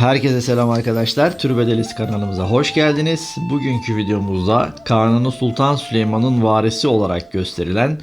Herkese selam arkadaşlar. Türbedelis kanalımıza hoş geldiniz. Bugünkü videomuzda Kanuni Sultan Süleyman'ın varisi olarak gösterilen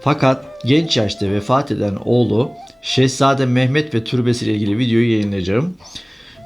fakat genç yaşta vefat eden oğlu Şehzade Mehmet ve türbesiyle ilgili videoyu yayınlayacağım.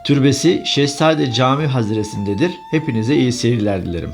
Türbesi Şehzade Cami Haziresindedir. Hepinize iyi seyirler dilerim.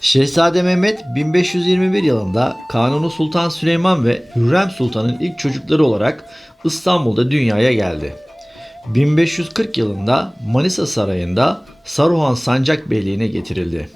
Şehzade Mehmet 1521 yılında Kanuni Sultan Süleyman ve Hürrem Sultan'ın ilk çocukları olarak İstanbul'da dünyaya geldi. 1540 yılında Manisa Sarayı'nda Saruhan Sancak Beyliğine getirildi.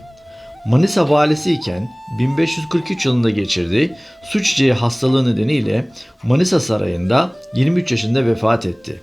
Manisa valisi iken 1543 yılında geçirdiği su çiçeği hastalığı nedeniyle Manisa Sarayı'nda 23 yaşında vefat etti.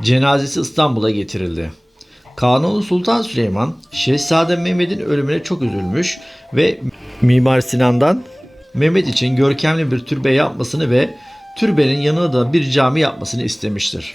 Cenazesi İstanbul'a getirildi. Kanuni Sultan Süleyman Şehzade Mehmet'in ölümüne çok üzülmüş ve Mimar Sinan'dan Mehmet için görkemli bir türbe yapmasını ve türbenin yanına da bir cami yapmasını istemiştir.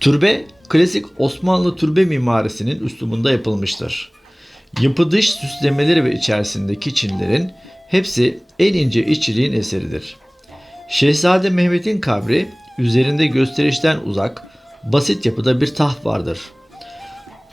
Türbe klasik Osmanlı türbe mimarisinin üslubunda yapılmıştır. Yapı dış süslemeleri ve içerisindeki çinlerin hepsi en ince işçiliğin eseridir. Şehzade Mehmet'in kabri üzerinde gösterişten uzak, basit yapıda bir taht vardır.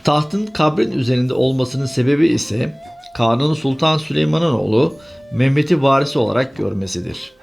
Tahtın kabrin üzerinde olmasının sebebi ise Kanuni Sultan Süleyman'ın oğlu Mehmet'i varisi olarak görmesidir.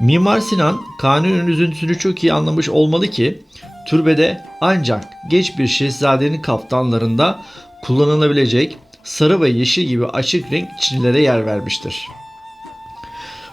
Mimar Sinan Kanuni'nin üzüntüsünü çok iyi anlamış olmalı ki türbede ancak geç bir şehzadenin kaftanlarında kullanılabilecek sarı ve yeşil gibi açık renk çinlere yer vermiştir.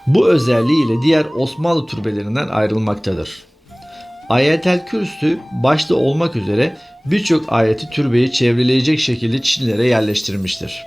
Bu özelliğiyle diğer Osmanlı türbelerinden ayrılmaktadır. Ayetel Kürsü başta olmak üzere birçok ayeti türbeyi çevreleyecek şekilde Çinlere yerleştirmiştir.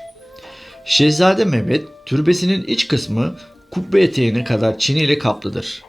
Şehzade Mehmet türbesinin iç kısmı kubbe eteğine kadar çini ile kaplıdır.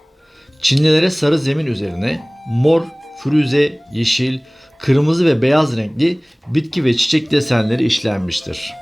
Çinlilere sarı zemin üzerine mor, firuze, yeşil, kırmızı ve beyaz renkli bitki ve çiçek desenleri işlenmiştir.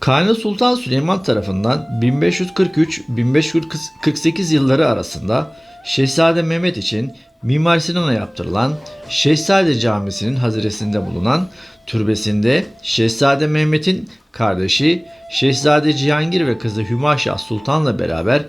Kanuni Sultan Süleyman tarafından 1543-1548 yılları arasında Şehzade Mehmet için Mimar Sinan'a yaptırılan Şehzade Camisi'nin haziresinde bulunan türbesinde Şehzade Mehmet'in kardeşi Şehzade Cihangir ve kızı Hümaşah Sultan'la beraber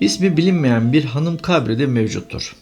ismi bilinmeyen bir hanım kabri de mevcuttur.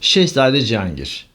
Şehzade Cihangir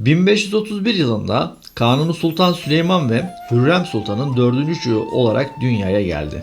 1531 yılında Kanuni Sultan Süleyman ve Hürrem Sultan'ın dördüncü çocuğu olarak dünyaya geldi.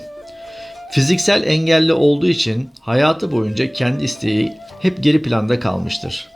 Fiziksel engelli olduğu için hayatı boyunca kendi isteği hep geri planda kalmıştır.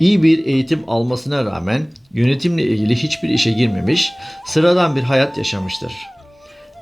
İyi bir eğitim almasına rağmen yönetimle ilgili hiçbir işe girmemiş, sıradan bir hayat yaşamıştır.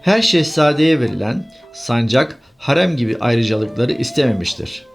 Her şehzadeye verilen sancak, harem gibi ayrıcalıkları istememiştir.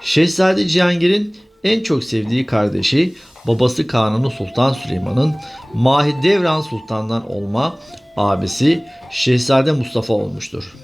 Şehzade Cihangir'in en çok sevdiği kardeşi babası Kanuni Sultan Süleyman'ın Mahidevran Sultan'dan olma abisi Şehzade Mustafa olmuştur.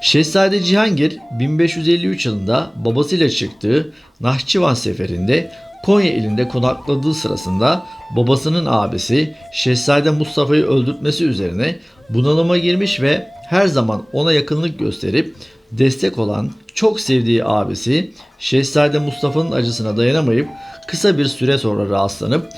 Şehzade Cihangir 1553 yılında babasıyla çıktığı Nahçıvan seferinde Konya ilinde konakladığı sırasında babasının abisi Şehzade Mustafa'yı öldürtmesi üzerine bunalıma girmiş ve her zaman ona yakınlık gösterip destek olan çok sevdiği abisi Şehzade Mustafa'nın acısına dayanamayıp kısa bir süre sonra rahatsızlanıp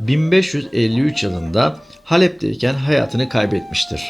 1553 yılında Halep'teyken hayatını kaybetmiştir.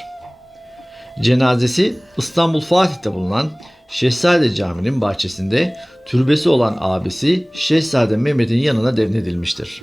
Cenazesi İstanbul Fatih'te bulunan Şehzade Camii'nin bahçesinde türbesi olan abisi Şehzade Mehmet'in yanına defnedilmiştir.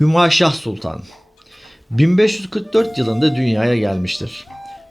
Hümaşah Sultan 1544 yılında dünyaya gelmiştir.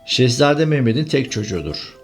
Şehzade Mehmet'in tek çocuğudur.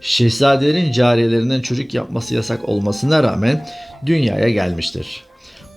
Şehzadelerin cariyelerinden çocuk yapması yasak olmasına rağmen dünyaya gelmiştir.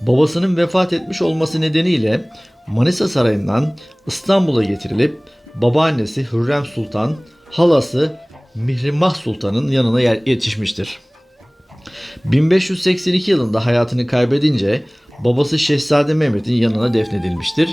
Babasının vefat etmiş olması nedeniyle Manisa Sarayı'ndan İstanbul'a getirilip babaannesi Hürrem Sultan, halası Mihrimah Sultan'ın yanına yetişmiştir. 1582 yılında hayatını kaybedince babası Şehzade Mehmet'in yanına defnedilmiştir.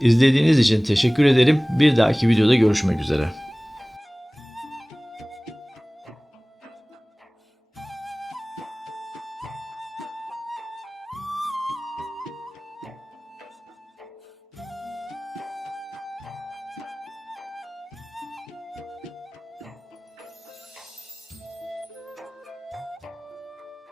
İzlediğiniz için teşekkür ederim. Bir dahaki videoda görüşmek üzere.